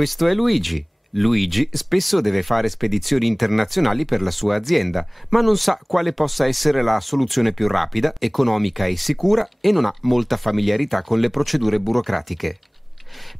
Questo è Luigi. Luigi spesso deve fare spedizioni internazionali per la sua azienda, ma non sa quale possa essere la soluzione più rapida, economica e sicura e non ha molta familiarità con le procedure burocratiche.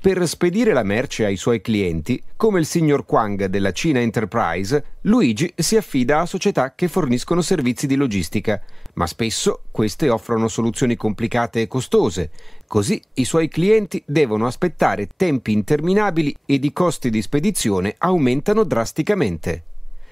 Per spedire la merce ai suoi clienti, come il signor Quang della Cina Enterprise, Luigi si affida a società che forniscono servizi di logistica, ma spesso queste offrono soluzioni complicate e costose. Così i suoi clienti devono aspettare tempi interminabili ed i costi di spedizione aumentano drasticamente.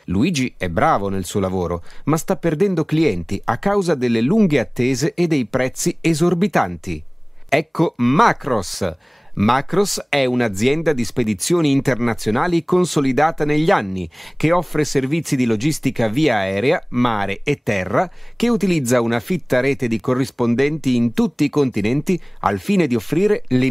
Luigi è bravo nel suo lavoro, ma sta perdendo clienti a causa delle lunghe attese e dei prezzi esorbitanti. Ecco Macros, Macros è un'azienda di spedizioni internazionali consolidata negli anni, che offre servizi di logistica via aerea, mare e terra, che utilizza una fitta rete di corrispondenti in tutti i continenti al fine di offrire le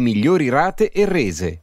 migliori rate e rese.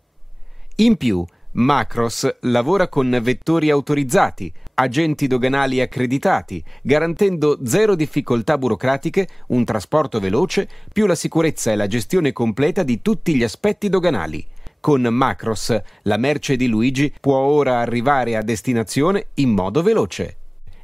In più, Macros lavora con vettori autorizzati, agenti doganali accreditati, garantendo zero difficoltà burocratiche, un trasporto veloce, più la sicurezza e la gestione completa di tutti gli aspetti doganali. Con Macros la merce di Luigi può ora arrivare a destinazione in modo veloce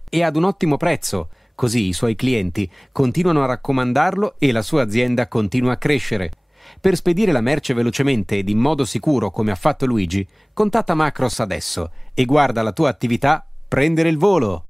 e ad un ottimo prezzo. Così i suoi clienti continuano a raccomandarlo e la sua azienda continua a crescere. Per spedire la merce velocemente ed in modo sicuro come ha fatto Luigi, contatta Macros adesso e guarda la tua attività prendere il volo.